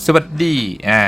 สวัสดีอ่า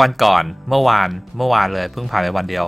วันก่อนเมื่อวานเมื่อวานเลยเพิ่งผ่านไปวันเดียว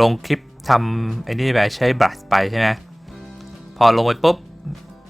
ลงคลิปทำไอ้นี่ไปใช้บัตรไปใช่ไหมพอลงไปปุ๊บ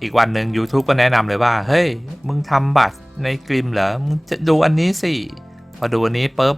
อีกวันหนึ่ง YouTube ก็แนะนำเลยว่า เฮ้ย มึงทำบัตรในกริมเหรอ มึงจะดูอันนี้สิ พอดูอันนี้ปุ๊บ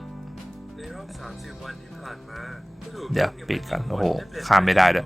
เดี๋ยวปิดก่อนโอ้โหข้ามไม่ได้ด้วย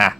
อะ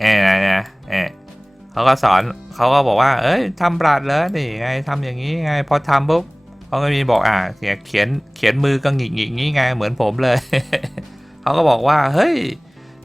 เอ้นะนะเอ้ เขาก็สอนเขาก็บอกว่า เอ้ยทำบลัดเหรอนี่ไงทำอย่างนี้ไง พอทำปุ๊บเขาก็มีบอกอ่าเขียนเขียนเขียนมือก็หงิกหงิกงี้ไงเหมือนผมเลย เขาก็บอกว่า เฮ้ย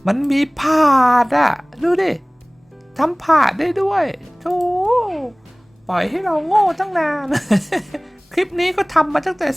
มันมีผาดอะดูดิทำผาดได้ด้วยโธ่ปล่อยให้เราโง่ตั้งนาน คลิปนี้ก็ทำมาตั้งแต่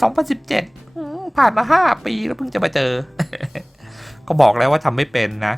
2017ผ่านมา 5 ปีแล้วเพิ่งจะมาเจอ ก็บอกแล้วว่าทำไม่เป็นนะ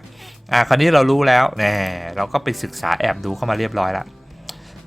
อ่า คราวนี้เรารู้แล้วแน่เราก็ไปศึกษาแอบดูเข้ามาเรียบร้อยแล้ว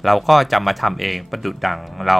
เราก็จะมาทำเองประดุดดังเรา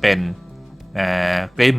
เป็นเอ่อกริม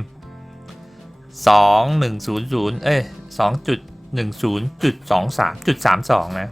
สองหนึ่งศูนย์ศูนย์เอ้ยสองจุดหนึ่งศูนย์จุดสองสามจุดสามสองนะ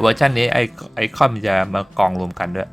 เวอร์ชันนี้ไอไอคอนมันจะมากองรวมกันด้วย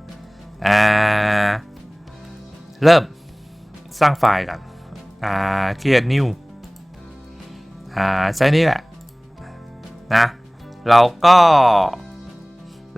อ่า เริ่มสร้างไฟล์กันอ่า create new อ่าใช้นี้แหละนะเราก็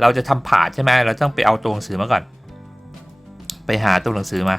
เราจะทำผ่าใช่ไหมเราต้องไปเอาตัวหนังสือมาก่อน ไปหาตัวหนังสือมา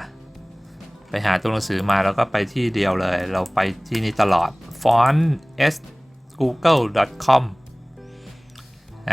ไปหาตัวหนังสือมาแล้วก็ไปที่เดียวเลย เราไปที่นี่ตลอด font s google.com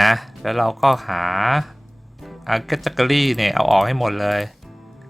นะแล้วเราก็หา category เนี่ยเอาออกให้หมดเลย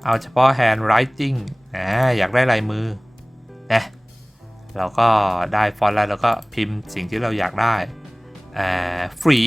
เอาเฉพาะ handwriting นะอยากได้ลายมือนะ เราก็ได้ฟอนต์แล้วเราก็พิมพ์สิ่งที่เราอยากได้ฟรี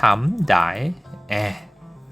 ทำได้แอ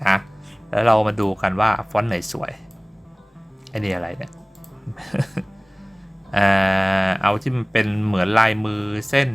นะแล้วเรามาดูกันว่าฟอนต์ไหนสวยไอ้นี่อะไรเนี่ยอ่าเอาที่มันเป็นเหมือนลายมือเส้น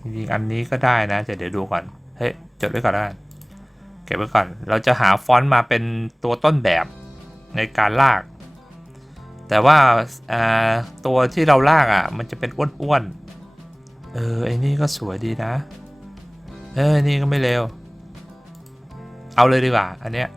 จริงๆอันนี้ก็ได้นะแต่เดี๋ยวดูก่อน เฮ้ย จดไว้ก่อนนะเก็บไว้ก่อน เราจะหาฟอนต์มาเป็นตัวต้นแบบในการลาก แต่ว่าตัวที่เราลากอะ มันจะเป็นอ้วนๆ เออไอ้นี่ก็สวยดีนะ เออ นี่ก็ไม่เร็ว เอาเลยดีกว่า อันเนี้ย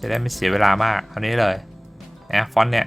จะได้ไม่เสียเวลามากเอานี้เลยนะฟอนต์เนี่ย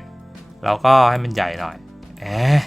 เราก็ให้มันใหญ่หน่อยแอะ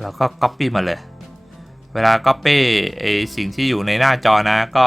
เราก็ Copy มาเลย เวลา Copy ไอสิ่งที่อยู่ในหน้าจอนะ ก็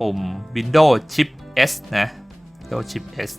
ปุ่ม Windows Shift S นะ Windows Shift S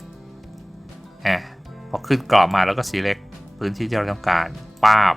แอะ พอขึ้นกรอบมาแล้วก็ select พื้นที่ที่เราต้องการป้าบ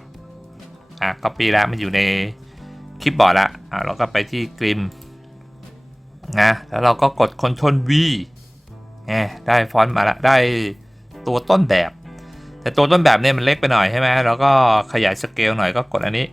อะ copy แล้วมันอยู่ในคลิปบอร์ดล้วอะเราก็ไปที่กริมนะแล้วเราก็กด Ctrl V แหมได้ฟอนต์มาละได้ตัวต้นแบบ แต่ตัวต้นแบบเนี่ยมันเล็กไปหน่อยใช่ไหมแล้วก็ขยายสเกลหน่อยก็กดอันนี้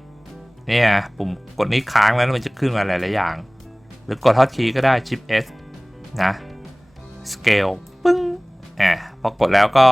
เนี่ยปุ่มกดนี้ค้างแล้วมันจะขึ้นมาหลาย ๆ อย่าง หรือกดฮอตคีย์ก็ได้ Shift S นะสเกลปึ้งอะ พอกดแล้วก็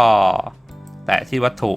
แตะที่วัตถุ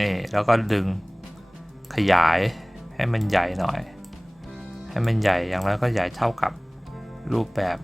นี่แล้วก็ดึงขยายให้มันใหญ่หน่อย ให้มันใหญ่อย่างไรก็ใหญ่เท่ากับรูปแบบ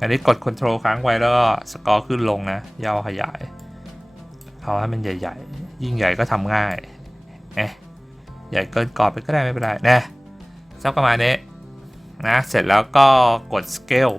อันนี้กด Ctrl ค้างไว้แล้วก็สกอร์ขึ้นลงนะย่อขยายเอาให้มันใหญ่ๆ ยิ่งใหญ่ก็ทำง่ายเอ๊ะใหญ่เกินกรอบไปก็ได้ไม่เป็นไรนะสักประมาณนี้นะเสร็จแล้วก็กด Scale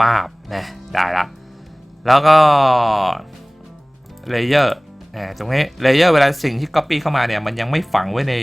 ป้าบนะได้ละแล้วก็ Layer อ่าตรงนี้เลเยอร์เวลาสิ่งที่ Copy เข้ามาเนี่ยมันยังไม่ฝังไว้ใน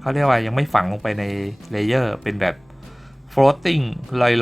เขาเรียกว่ายังไม่ฝังลงไปในเลเยอร์เป็นแบบ floating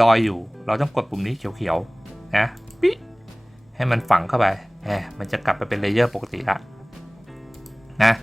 ลอยๆ อยู่ เราต้องกดปุ่มนี้เขียวๆนะปิ๊ให้มันฝังเข้าไปแหมมันจะกลับไปเป็นเลเยอร์ปกติละนะ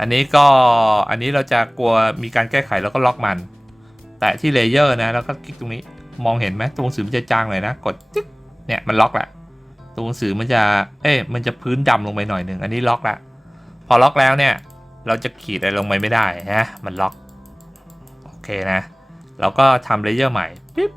อันนี้ก็อันนี้เราจะกลัวมีการแก้ไขแล้วก็ล็อกมัน แต่ที่เลเยอร์นะแล้วก็คลิกตรงนี้มองเห็นไหมตัวหนังสือมันจะจางเลยนะ กดจิ๊กเนี่ยมันล็อกแหละ ตัวหนังสือมันจะ เอ๊ะมันจะพื้นดำลงไปหน่อยหนึ่งอันนี้ล็อกละ พอล็อกแล้วเนี่ย เราจะขีดอะไรลงไปไม่ได้นะมันล็อก โอเคนะ เราก็ทำเลเยอร์ใหม่ปิ๊บ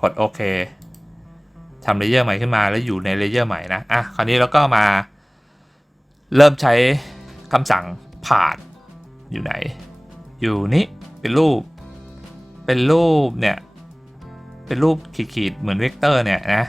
กดโอเคทำเลเยอร์ใหม่ขึ้นมาแล้วอยู่ในเลเยอร์ใหม่นะ อะ คราวนี้เราก็มา เริ่มใช้คำสั่งผ่านอยู่ไหน อยู่นี้เป็นรูป เป็นรูปเนี่ย เป็นรูปขีดๆเหมือนเวกเตอร์เนี่ยนะ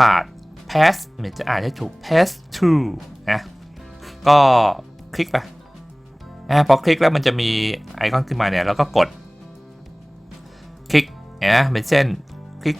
ผ่าน pass เหมือนจะอ่านให้ถูก pass through นะก็คลิกไปอะพอคลิกแล้วมันจะมีไอคอนขึ้นมาเนี่ยแล้วก็กด คลิกนไหมเป็นเส้นคลิก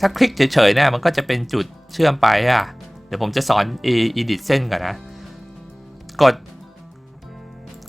ถ้าคลิกเฉยๆเนี่ยมันก็จะเป็นจุดเชื่อมไปอะเดี๋ยวผมจะสอน e- edit เส้นก่อนนะ กด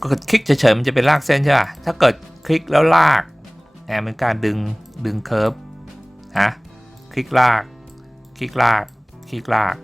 กดคลิกเฉยๆมันจะเป็นลากเส้นใช่ป่ะถ้าเกิดคลิกแล้วลากแอบเป็นการดึงดึงเคิร์ฟนะคลิกลาก คลิกลาก คลิกลาก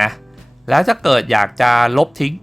นะ แล้วถ้าเกิดอยากจะลบทิ้ง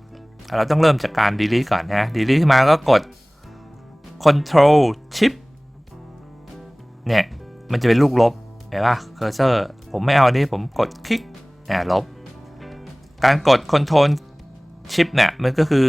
เราต้องเริ่มจากการ delete ก่อนนะ delete มาก็กด control shift เนี่ย มันจะเป็นลูกลบ เห็นป่ะเคอร์เซอร์ ผมไม่เอานี้ผมกดคลิกอ่าลบ การกด control shift เนี่ย มันก็คือ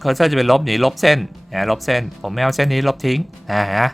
เคอร์เซอร์จะเป็นลบหนีลบเส้นอ่าลบเส้น ผมไม่เอาเส้นนี้ลบทิ้งอ่าฮะ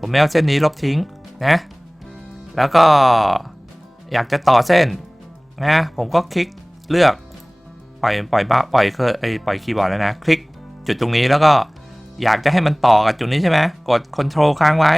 ผมไม่เอาเส้นนี้ลบทิ้งนะ แล้วก็ อยากจะต่อเส้นนะผมก็คลิกเลือกปล่อยปล่อยบ้าปล่อยเคอไอปล่อยคีย์บอร์ดแล้วนะ คลิกจุดตรงนี้แล้วก็อยากจะให้มันต่อกับจุดนี้ใช่ไหมกด Ctrl ค้างไว้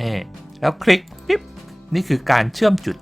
นี่แล้วคลิกปิ๊บนี่คือการเชื่อมจุด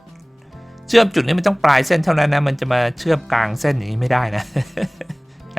เชื่อมจุดนี้มันต้องปลายเส้นเท่านั้นนะมันจะมาเชื่อมกลางเส้นอย่างนี้ไม่ได้นะ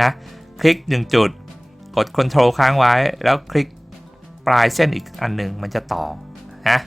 นะคลิกหนึ่งจุด กด Ctrl ค้างไว้ แล้วคลิกปลายเส้นอีกอันหนึ่งมันจะต่อนะ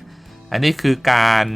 อันนี้คือการ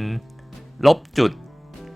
ลบจุด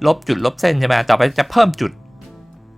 ลบจุดลบเส้นใช่ไหมต่อไปจะเพิ่มจุด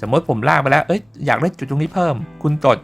สมมติผมลากไปแล้วเอ้ยอยากได้จุดตรงนี้เพิ่ม คุณกด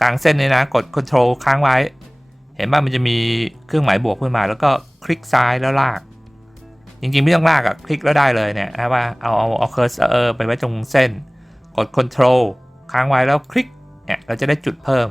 กลางเส้นเลยนะ กด Ctrl ค้างไว้ เห็นว่ามันจะมีเครื่องหมายบวกขึ้นมา แล้วก็คลิกซ้ายแล้วลาก จริงๆ ไม่ต้องลากอะคลิกแล้วได้เลยเนี่ยนะว่าเอาเอาเอาเคอร์เซอร์ไปไว้ตรงเส้น กด Ctrl ค้างไว้แล้วคลิกเนี่ยเราจะได้จุดเพิ่ม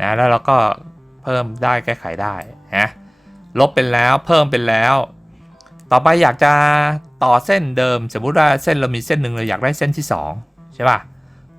นะแล้วเราก็เพิ่มได้แก้ไขได้นะลบเป็นแล้วเพิ่มเป็นแล้ว ต่อไปอยากจะ ต่อเส้นเดิม สมมุติว่าเส้นเรามีเส้นหนึ่งเราอยากได้เส้นที่2ใช่ป่ะ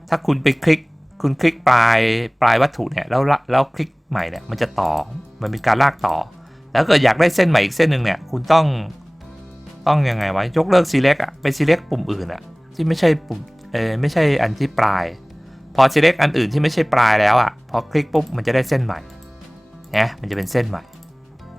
ถ้าคุณไปคลิกคุณคลิกปลายปลายวัตถุเนี่ยแล้วแล้วคลิกใหม่เนี่ยมันจะต่อมันมีการลากต่อ แล้วเกิดอยากได้เส้นใหม่อีกเส้นหนึ่งเนี่ยคุณต้องต้องยังไงวะยกเลิก select อะไป select ปุ่มอื่นอะที่ไม่ใช่ปุ่มเออไม่ใช่อันที่ปลาย พอ select อันอื่นที่ไม่ใช่ปลายแล้วอะพอคลิกปุ๊บมันจะได้เส้นใหม่นะมันจะเป็นเส้นใหม่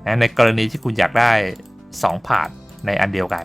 นะในกรณีที่คุณอยากได้2ผาดในอันเดียวกัน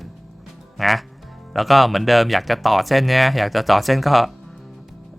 นะแล้วก็เหมือนเดิมอยากจะต่อเส้นเนี่ยอยากจะต่อเส้นก็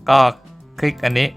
ก็คลิกอันนี้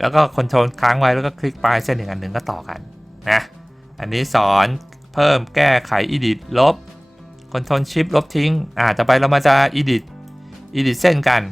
แล้วก็คอนโทรลค้างไว้แล้วก็คลิกปลายเส้นอีกอันหนึ่งก็ต่อกันนะอันนี้สอนเพิ่มแก้ไข edit ลบคอนโทรลชิปลบทิ้งอ่าต่อไปเรามาจะ edit edit เส้นกัน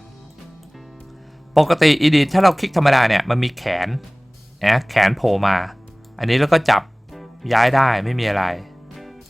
ปกติ edit ถ้าเราคลิกธรรมดาเนี่ยมันมีแขนนะแขนโผล่มา อันนี้เราก็จับย้ายได้ไม่มีอะไร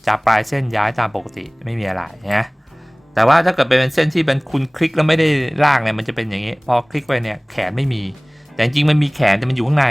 จับปลายเส้นย้ายตามปกติไม่มีอะไรนะ แต่ว่าถ้าเกิดเป็นเส้นที่เป็นคุณคลิกแล้วไม่ได้ลากเนี่ยมันจะเป็นอย่างนี้ พอคลิกไปเนี่ยแขนไม่มี แต่จริงมันมีแขนแต่มันอยู่ข้างใน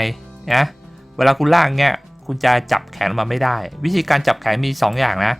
นะเวลาคุณลากเนี่ยคุณจะจับแขนออกมาไม่ได้ วิธีการจับแขนมี 2 อย่างนะ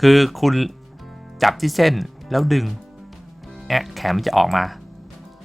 คือคุณจับที่เส้นแล้วดึงแอะแขนมันจะออกมา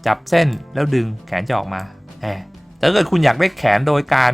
จับเส้นแล้วดึงแขนจะออกมาแอบแต่ถ้าเกิดคุณอยากได้แขนโดยการ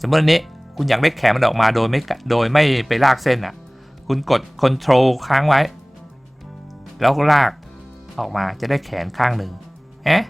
สมมติอันนี้คุณอยากได้แขนมันออกมาโดยไม่โดยไม่ไปลากเส้นอะ คุณกด Ctrl ค้างไว้ แล้วก็ลากออกมาจะได้แขนข้างหนึ่งเอ๊ะ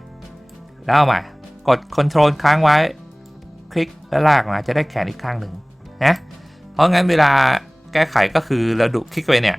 แล้วเอาใหม่กด Ctrl ค้างไว้ คลิกแล้วลากมาจะได้แขนอีกข้างหนึ่งนะเพราะงั้นเวลาแก้ไขก็คือเราดุคลิกไปเนี่ย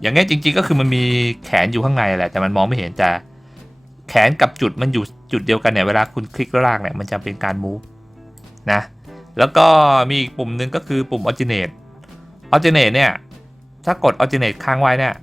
อย่างงี้จริง ๆ ก็คือมันมีแขนอยู่ข้างในแหละแต่มันมองไม่เห็นแต่แขนกับจุดมันอยู่จุดเดียวกันเนี่ยเวลาคุณคลิกแล้วลากเนี่ยมันจะเป็นการ move นะแล้วก็มีอีกปุ่มหนึ่งก็คือปุ่ม alternate alternate เนี่ยถ้ากด alternate ค้างไว้เนี่ย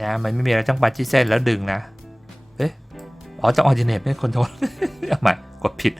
นะมันไม่มีอะไรต้องไปที่เส้นแล้วดึงนะ เอ๊ะอ๋อต้อง alternate ไม่ control เอาใหม่กดผิด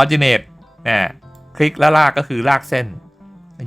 alternate นะคลิกแล้วลากก็คือลากเส้น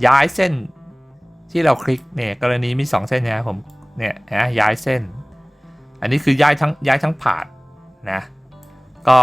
ย้ายเส้นที่เราคลิกเนี่ยกรณีมี 2 เส้นนะผมเนี่ยนะย้ายเส้น อันนี้คือย้ายทั้งย้ายทั้งผาดนะก็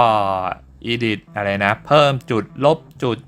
edit อะไรนะ เพิ่มจุดลบจุด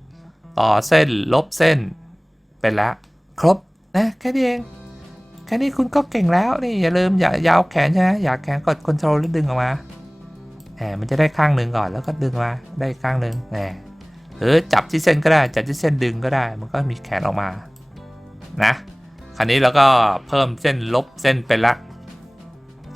ต่อเส้นลบเส้นเป็นแล้ว ครบนะแค่นี้เอง แค่นี้คุณก็เก่งแล้วนี่อย่าลืมอย่ายาวแขนใช่ไหมอยากแขนกด control แล้วดึงออกมาแหมมันจะได้ข้างหนึ่งก่อนแล้วก็ดึงมาได้ข้างหนึ่งแหมหรือจับที่เส้นก็ได้จับที่เส้นดึงก็ได้ มันก็มีแขนออกมานะคราวนี้เราก็เพิ่มเส้นลบเส้นเป็นละ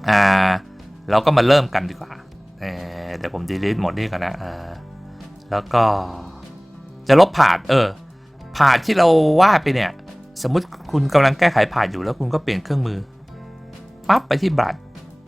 อ่าเราก็มาเริ่มกันดีกว่าเออเดี๋ยวผม delete หมดนี่ก่อนนะอ่าแล้วก็จะลบผาดเออผาดที่เราวาดไปเนี่ย สมมุติคุณกำลังแก้ไขผาดอยู่แล้วคุณก็เปลี่ยนเครื่องมือปั๊บไปที่บัตร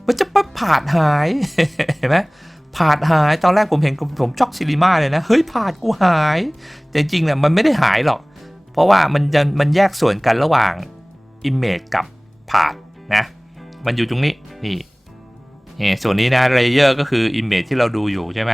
มันจะปั๊บผาดหายเห็นไหมผาดหายตอนแรกผมเห็นผมช็อกซิลิมาเลยนะ เฮ้ยผาดกูหาย แต่จริงๆเนี่ยมันไม่ได้หายหรอก เพราะว่ามันจะมันแยกส่วนกันระหว่าง image กับ part นะ มันอยู่ตรงนี้นี่นี่ส่วนนี้นะ layer ก็คือ image ที่เราดูอยู่ใช่ไหม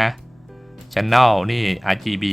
channel นี่ RGB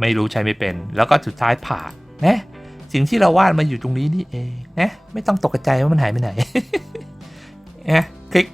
ไม่รู้ใช้ไม่เป็น แล้วก็สุดท้าย part นะ สิ่งที่เราวาดมันอยู่ตรงนี้นี่เองนะไม่ต้องตกใจว่ามันหายไปไหนนะคลิก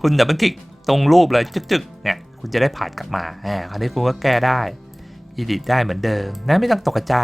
คุณดับเบิลคลิกตรงรูปเลยจึ๊กๆเนี่ยคุณจะได้ผ่านกลับมาอ่าคราวนี้คุณก็แก้ได้ edit ได้เหมือนเดิมนะไม่ต้องตกใจ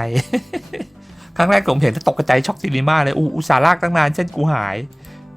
ครั้งแรกผมเห็นตกใจช็อกซิลิมาเลยอูอุตส่าห์ลากตั้งนานเส้นกูหาย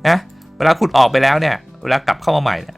นะเวลาคุณออกไปแล้วเนี่ยเวลากลับเข้ามาใหม่เนี่ย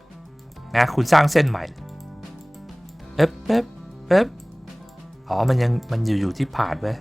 นะคุณสร้างเส้นใหม่เอ๊บเอ๊บเอ๊บอ๋อมันยังมันอยู่อยู่ที่ผ่านไว้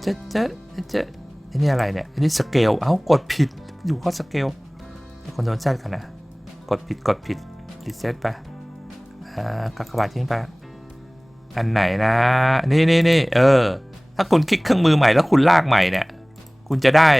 เจ๊เจ๊เจ๊อ้นี่อะไรเนี่ยอันนี้สเกล เอ้ากดผิดอยู่ข้อสเกลคนโดนแซดกันนะ กดผิดกดผิดรีเซ็ตไปอ่ากากบาททิ้งไป อันไหนนะ นี่นี่นี่เออ ถ้าคุณคลิกเครื่องมือใหม่แล้วคุณลากใหม่เนี่ย คุณจะได้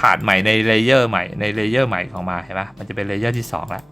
ผ่านใหม่ในเลเยอร์ใหม่ในเลเยอร์ใหม่ของมาเห็นปะมันจะเป็นเลเยอร์ที่2แล้ว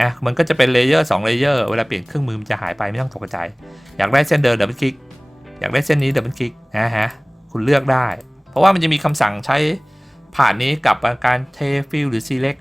นะมันก็จะเป็นเลเยอร์2เลเยอร์เวลาเปลี่ยนเครื่องมือมันจะหายไปไม่ต้องตกใจ อยากได้เส้นเดินดับเบิลคลิก อยากได้เส้นนี้ดับเบิลคลิกนะฮะคุณเลือกได้ เพราะว่ามันจะมีคำสั่งใช้ผ่านนี้กับการเทฟิลหรือ select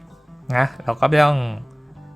นะเราก็ไม่ต้อง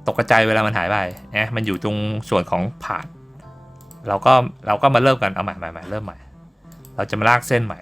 ตกใจเวลามันหายไปนะมันอยู่ตรงส่วนของผ่านเราก็เราก็มาเริ่มกันเอาใหม่ใหม่ใหม่เริ่มใหม่ เราจะมาลากเส้นใหม่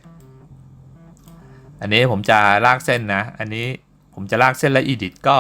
อันนี้ผมจะลากเส้นนะ อันนี้ผมจะลากเส้นและ edit ก็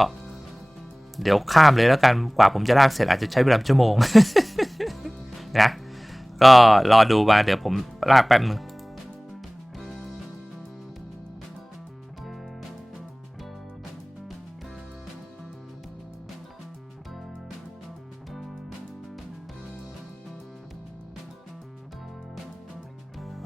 เดี๋ยวข้ามเลยแล้วกันกว่าผมจะลากเสร็จอาจจะใช้เวลาชั่วโมงนะ ก็รอดูมาเดี๋ยวผมลากแป๊บนึง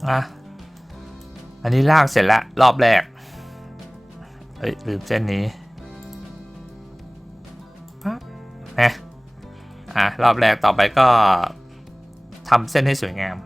อะอันนี้ลากเสร็จแล้วรอบแรก เฮ้ยลืมเส้นนี้ปั๊บนะอะรอบแรกต่อไปก็ำเส้นให้สวยงาม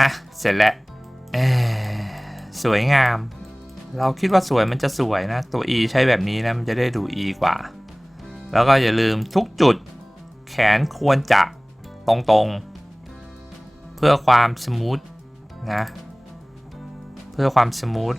อะ เสร็จแล้วเอ้สวยงาม เราคิดว่าสวยมันจะสวยนะ ตัว E ใช้แบบนี้นะ มันจะได้ดู E กว่า แล้วก็อย่าลืมทุกจุดแขนควรจะตรงๆ เพื่อความสมูทนะ เพื่อความสมูท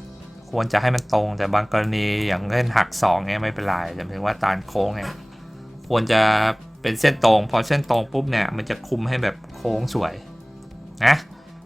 ควรจะให้มันตรง แต่บางกรณีอย่างเช่นหักสองเนี่ยไม่เป็นไรแต่หมายถึงว่าตาลโค้งเนี่ยควรจะเป็นเส้นตรง พอเส้นตรงปุ๊บเนี่ยมันจะคุมให้แบบโค้งสวยนะ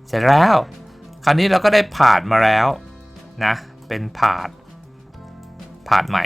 เสร็จแล้ว คราวนี้เราก็ได้ผ่านมาแล้วนะ เป็นผานผ่านใหม่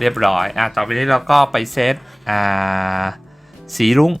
เรียบร้อยอะต่อไปนี้เราก็ไปเซตอ่าสีรุ้ง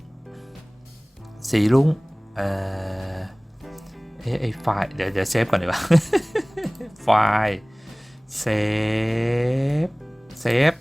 สีรุ้งเอ่อเอ๊ะไอไฟล์เดี๋ยวเดี๋ยวเซฟก่อนดีกว่าไฟล์เซฟเซฟ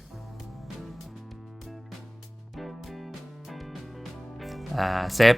อ่าเซฟ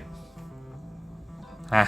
อะ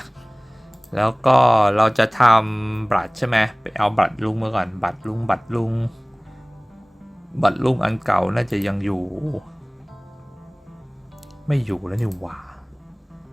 แล้วก็เราจะทำบัตรใช่ไหมไปเอาบัตรลุงมาก่อนบัตรลุงบัตรลุง บัตรลุงอันเก่าน่าจะยังอยู่ ไม่อยู่แล้วนี่หว่า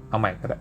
เอาใหม่ก็ได้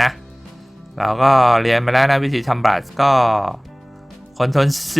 ฮะเราก็เรียนมาแล้วนะวิธีทำบัตรก็คอนโทรล C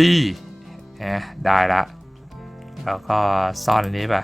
นะได้ละแล้วก็ซ่อนอันนี้ไป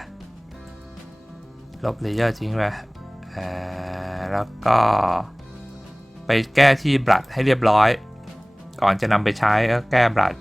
ลบเลเยอร์ทิ้งไปแล้วก็ไปแก้ที่บลัดให้เรียบร้อย ก่อนจะนำไปใช้ก็แก้บลัด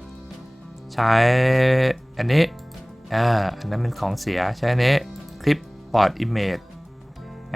ใช้อันนี้อ่าอันนั้นเป็นของเสียใช้อันนี้คลิปพอร์ตอิมเมจ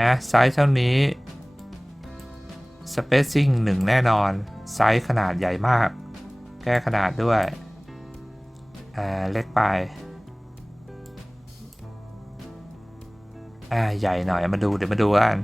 นะไซส์เท่านี้ spacing 1 แน่นอน ไซส์ขนาดใหญ่มาก แก้ขนาดด้วย อ่าเล็กไปอ่าใหญ่หน่อยมาดูเดี๋ยวมาดูกัน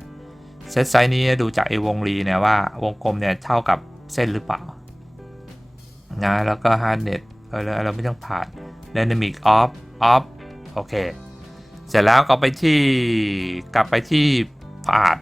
เซตไซส์นี้ดูจากไอ้วงรีเนี่ยว่าวงกลมเนี่ยเท่ากับเส้นหรือเปล่านะแล้วก็ hardness เออเราไม่ต้องผ่าน dynamic off off โอเค เสร็จแล้วก็ไปที่กลับไปที่ผ่าน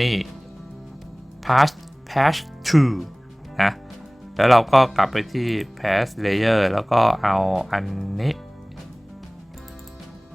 นี่ patch patch to นะ แล้วเราก็กลับไปที่ patch layer แล้วก็เอาอันนี้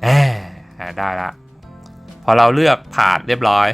แอมอ่าได้ละ พอเราเลือกผาดเรียบร้อย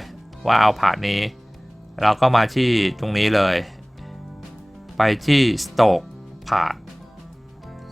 ว่าเอาผาดนี้ เราก็มาที่ตรงนี้เลย ไปที่ stroke ผาด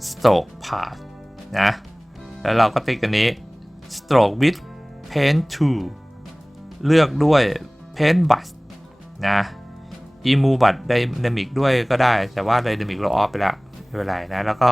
stroke ผาดนะ แล้วเราก็ติ๊กอันนี้ stroke with paint to เลือกด้วย paint brush นะ emu brush dynamic ด้วยก็ได้ แต่ว่า dynamic เราออฟไปแล้วไม่เป็นไรนะ แล้วก็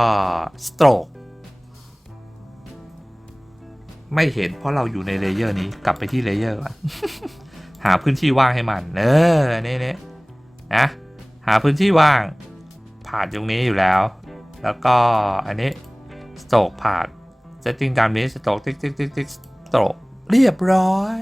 stroke ไม่เห็นเพราะเราอยู่ในเลเยอร์นี้กลับไปที่เลเยอร์ก่อนหาพื้นที่ว่างให้มัน เออนี่นี่นะหาพื้นที่ว่าง ผ่านตรงนี้อยู่แล้ว แล้วก็อันนี้สโตรกผ่านเซตติ้งตามนี้สโตรกติ๊กติ๊กติ๊กติ๊กสโตรกเรียบร้อย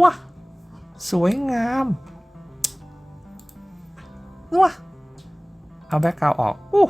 ว้าสวยงาม ว้าเอาแบ็กกราวออกอู้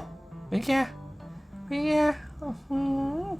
เป็นไงเป็นไง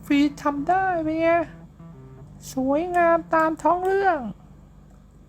ฟรีทำได้เป็นไงสวยงามตามท้องเรื่อง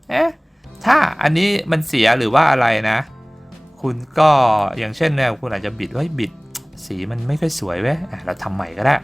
เอ๊ะถ้าอันนี้มันเสียหรือว่าอะไรนะ คุณก็อย่างเช่นเนี่ยคุณอาจจะบิดเฮ้บิด สีมันไม่ค่อยสวยเว้ยเราทำใหม่ก็ได้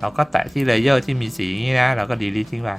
เราก็แตะที่เลเยอร์ที่มีสีนี้นะ เราก็ดีลิททิ้งไป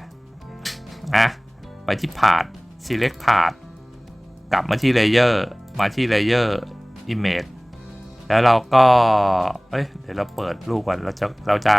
นะไปที่พาด select พาดกลับมาที่เลเยอร์ มาที่เลเยอร์ image แล้วเราก็ เอ้ย เดี๋ยวเราเปิดรูปก่อน เราจะ เราจะ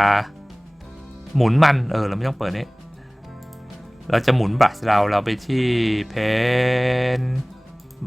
หมุนมัน เออ เราไม่ต้องเปิดนี้ เราจะหมุนบัตรเรา เราไปที่เพน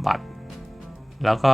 บัตร แล้วก็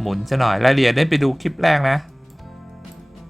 หมุนจะหน่อย รายละเอียดได้ไปดูคลิปแรกนะ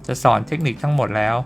จะสอนเทคนิคทั้งหมดแล้ว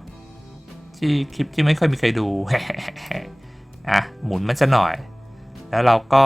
ที่คลิปที่ไม่ค่อยมีใครดู อะ หมุนมันจะหน่อย แล้วเราก็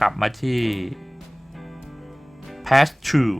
กลับมาที่ pass through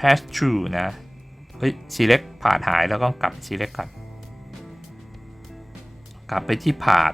pass through นะ เฮ้ย select ผ่านหายแล้วก็กลับ select ก่อนกลับไปที่ผ่าน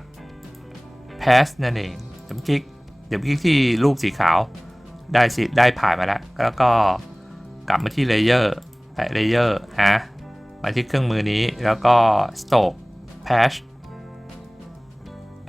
pass นั่นเองเดี๋ยวคลิกเดี๋ยวคลิกที่รูปสีขาว ได้สิได้ผ่านมาแล้ว แล้วก็กลับมาที่เลเยอร์แตะเลเยอร์นะมาที่เครื่องมือนี้ แล้วก็ stroke patch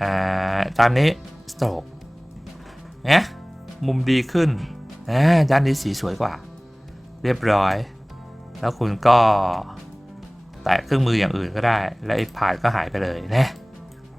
อ่า ตามนี้ stroke เนี่ยมุมดีขึ้น ด้านนี้สีสวยกว่า เรียบร้อย แล้วคุณก็แตะเครื่องมืออย่างอื่นก็ได้ แล้วไอ้ผ่านก็หายไปเลยนะ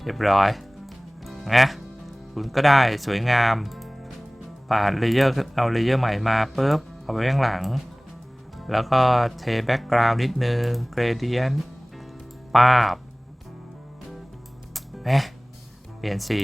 เรียบร้อยนะคุณก็ได้สวยงามปาดเลเยอร์เอาเลเยอร์ใหม่มาปุ๊บเอาไว้ข้างหลัง แล้วก็เทแบ็กกราวน์นิดนึงเกรเดียนป้าบแหมเปลี่ยนสี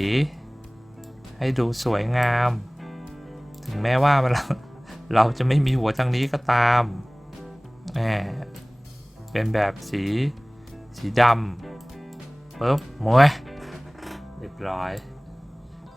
ให้ดูสวยงาม ถึงแม้ว่าเราเราจะไม่มีหัวทางนี้ก็ตามแหมเป็นแบบสีสีดำปุ๊บมวยเรียบร้อย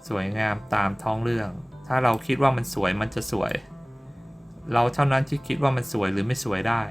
สวยงามตามท้องเรื่อง ถ้าเราคิดว่ามันสวยมันจะสวย เราเท่านั้นที่คิดว่ามันสวยหรือไม่สวยได้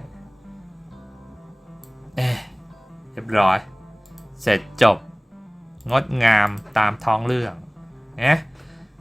เอ๊เรียบร้อย เสร็จจบ งดงามตามท้องเรื่องเนะ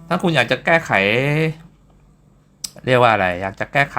ถ้าคุณอยากจะแก้ไข เรียกว่าอะไร อยากจะแก้ไข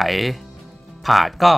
ผาดก็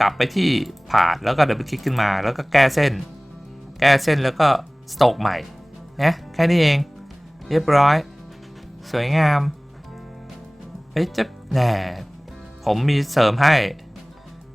กลับไปที่ผาดแล้วก็ดับเบิลคลิกขึ้นมา แล้วก็แก้เส้น แก้เส้นแล้วก็สโตกใหม่นะแค่นี้เอง เรียบร้อย สวยงามเอ้ยจะแหน่ผมมีเสริมให้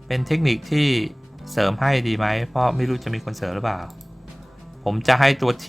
เป็นเทคนิคที่เสริมให้ดีไหม เพราะไม่รู้จะมีคนเสริมหรือเปล่า ผมจะให้ตัว T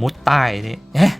มุดใต้นี่เอ๊ะ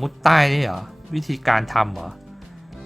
มุดใต้นี่เหรอ วิธีการทำเหรอ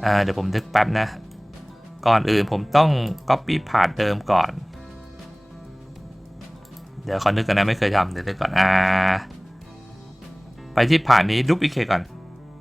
อ่าเดี๋ยวผมนึกแป๊บนะ ก่อนอื่นผมต้อง Copy ผ่านเดิมก่อน เดี๋ยวขอนึกกันนะไม่เคยทำเดี๋ยวนึกก่อนอ่าไปที่ผ่านนี้ duplicate ก่อน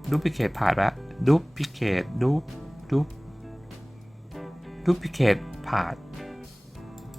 duplicate ผ่านแล้ว duplicate ดูดู duplicate ผ่าน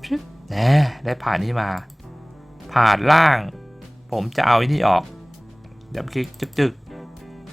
ชึบแหน่ได้ผ่านนี้มา ผ่านล่าง ผมจะเอาอ้นี่ออกเดี๋ยวคลิกจึกๆ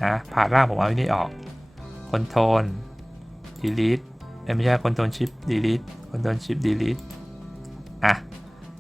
นะผ่านล่างผมเอาไอ้นี่ออก control delete ไม่ใช่ control shift delete control shift delete อะ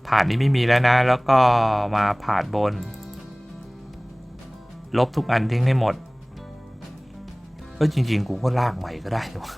ผ่านนี้ไม่มีแล้วนะ แล้วก็มาผ่านบน ลบทุกอันทิ้งให้หมดก็จริง ๆ กูก็ลากใหม่ก็ได้วะ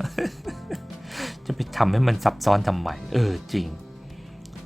จะไปทำให้มันซับซ้อนทำไมเออจริง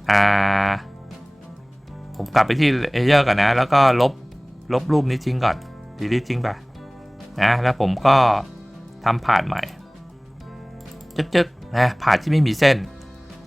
อ่า ผมกลับไปที่เลเยอร์ก่อนนะ แล้วก็ลบลบรูปนี้ทิ้งก่อนดีลิททิ้งไป นะแล้วผมก็ทำผ่านใหม่จึ๊กๆนะผ่านที่ไม่มีเส้น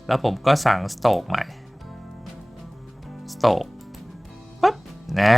แล้วผมก็สั่งสโตกใหม่สโตกปุ๊บนะ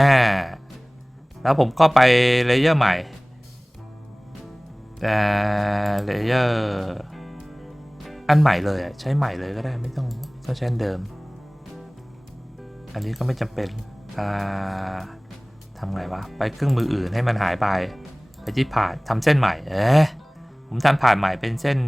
แล้วผมก็ไปเลเยอร์ใหม่แต่เลเยอร์อันใหม่เลยใช้ใหม่เลยก็ได้ไม่ต้องต้องใช้อันเดิม อันนี้ก็ไม่จำเป็นทำไงวะ ไปเครื่องมืออื่นให้มันหายไป ไปที่ผ่านทำเส้นใหม่ เอ๊ะผมทำผ่านใหม่เป็นเส้น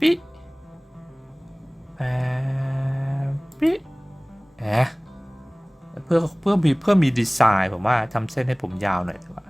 ปิแอบปิแอะเพื่อเพื่อมีเพื่อมีดีไซน์ผมว่าทำเส้นให้ผมยาวหน่อยดีกว่า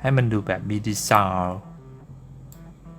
ให้มันดูแบบมีดีไซน์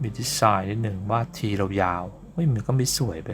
มีดีไซน์นิดหนึ่งว่าทีเรายาวเฮ้ยมันก็ไม่สวยไป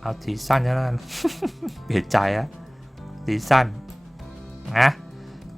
เอาทีสั้นแล้วกันเปลี่ยนใจแล้วทีสั้นนะ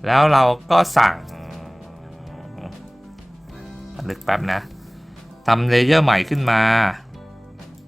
แล้วเราก็สั่ง ลึกแป๊บนะทำเลเยอร์ใหม่ขึ้นมา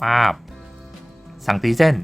ปาบ สั่งตีเส้น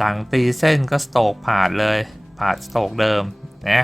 สั่งตีเส้นก็สโตกผ่านเลยผ่านสโตกเดิมนะ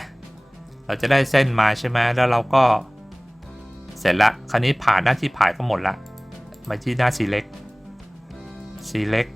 เราจะได้เส้นมาใช่ไหมแล้วเราก็เสร็จละคราวนี้ผ่านหน้าที่ผ่านก็หมดละมาที่หน้า select select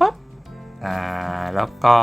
ปั๊บอ่าแล้วก็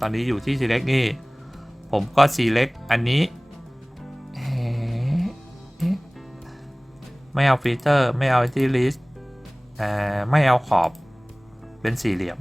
ตอนนี้อยู่ที่ select นี่ ผมก็ select อันนี้ ไม่เอาฟิลเตอร์ ไม่เอาที่ list เอ่อไม่เอาขอบเป็นสี่เหลี่ยม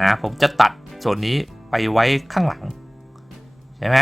นะผมจะตัดส่วนนี้ไปไว้ข้างหลัง ใช่ไหม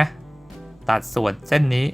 ตัดส่วนเส้นนี้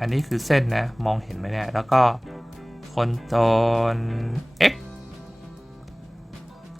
อันนี้คือเส้นนะ มองเห็นไหมเนี่ย แล้วก็คอนโทรล X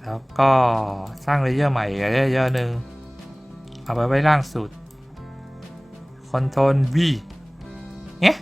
แล้วก็สร้างเลเยอร์ใหม่เลเยอร์หนึ่งเอาไปไว้ล่างสุดคอนโทรล V เนี่ย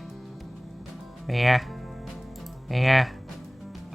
เป็นไง นไง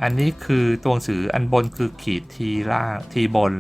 อันนี้คือตัวหนังสืออันบนคือขีดทีล่างทีบน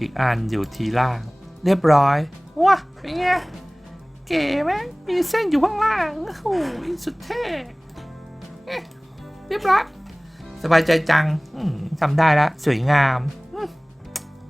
อีกอันอยู่ทีล่าง เรียบร้อยว้าเป็นไงเก๋ไหมมีเส้นอยู่ข้างล่างโอ้โหสุดเท่เรียบร้อยสบายใจจังทำได้แล้วสวยงามม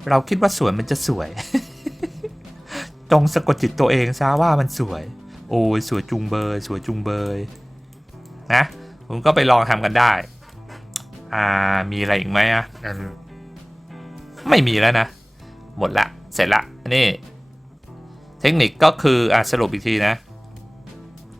เราคิดว่าสวยมันจะสวยจงสะกดจิตตัวเองซะว่ามันสวย โอ้ยสวยจุงเบยสวยจุงเบยนะ ผมก็ไปลองทำกันได้ อ่ามีอะไรอีกไหมอะอืมไม่มีแล้วนะ หมดละ เสร็จละอันนี่ เทคนิคก็คืออะสรุปอีกทีนะ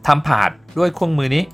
ทำผาดด้วยเครื่องมือนี้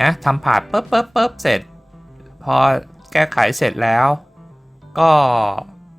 นะทำผาดปุ๊บปุ๊บปุ๊บเสร็จ พอแก้ไขเสร็จแล้ว ก็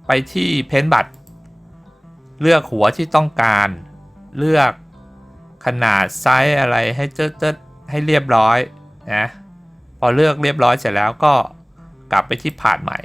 ไปที่เพ้นบัตร เลือกหัวที่ต้องการ เลือกขนาดไซส์อะไรให้เจ๊ดๆให้เรียบร้อย นะพอเลือกเรียบร้อยเสร็จแล้วก็กลับไปที่ผาดใหม่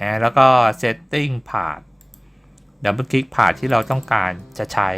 นะแล้วก็ setting ผาดดับเบิลคลิกผ่านที่เราต้องการจะใช้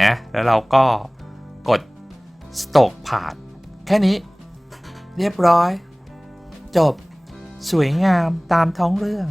นะแล้วเราก็กดสโตกผ่านแค่นี้เรียบร้อย จบสวยงามตามท้องเรื่อง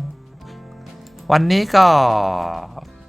วันนี้ก็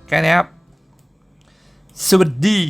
แค่นี้ครับ สวัสดี